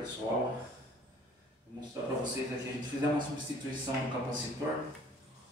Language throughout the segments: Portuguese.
pessoal. Vou mostrar para vocês aqui. A gente fizemos uma substituição no capacitor.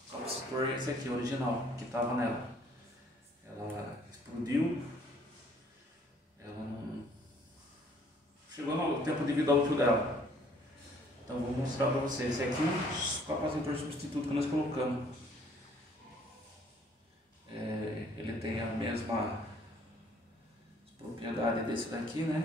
O capacitor é esse aqui, original, que estava nela. Ela explodiu. Ela não... Chegou no tempo de vida útil dela. Então vou mostrar para vocês. Esse aqui é o capacitor substituto que nós colocamos. É, ele tem a mesma propriedade desse daqui, né?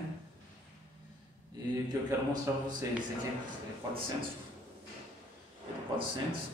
E o que eu quero mostrar para vocês, esse aqui é 400, é 400,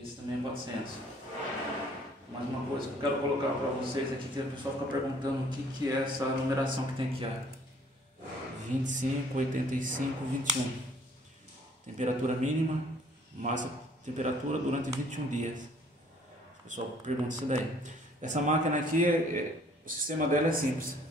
esse também é 400. Mais uma coisa que eu quero colocar para vocês aqui, que o pessoal fica perguntando o que, que é essa numeração que tem aqui, ó. 25, 85, 21. Temperatura mínima, massa, temperatura durante 21 dias. O pessoal pergunta isso daí. Essa máquina aqui, é, é, o sistema dela é simples.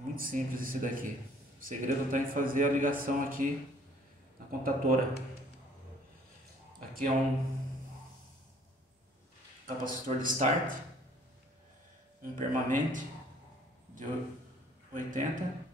Muito simples esse daqui. O segredo está em fazer a ligação aqui na contatora. Aqui é um capacitor de start, um permanente de 80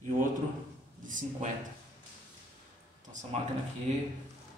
e outro de 50. Então essa máquina aqui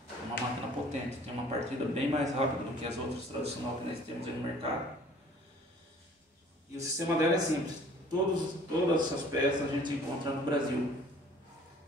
é uma máquina potente, tem uma partida bem mais rápida do que as outras tradicionais que nós temos aí no mercado. E o sistema dela é simples Todos, todas essas peças a gente encontra no Brasil.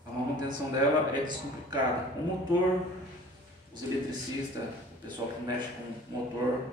A manutenção dela é descomplicada. O motor, os eletricistas, o pessoal que mexe com motor,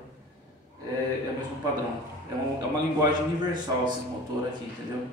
é, é o mesmo padrão. É, um, é, uma linguagem universal esse motor aqui, entendeu?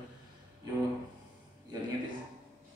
E, o, e a linha de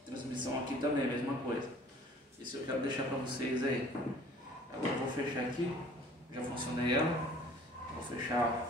transmissão aqui também é a mesma coisa. Isso eu quero deixar para vocês aí. Agora eu vou fechar aqui, já funcionei ela. Vou fechar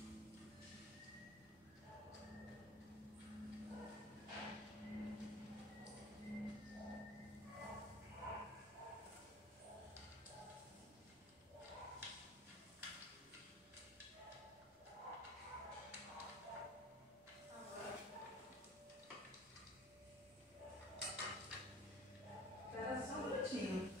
13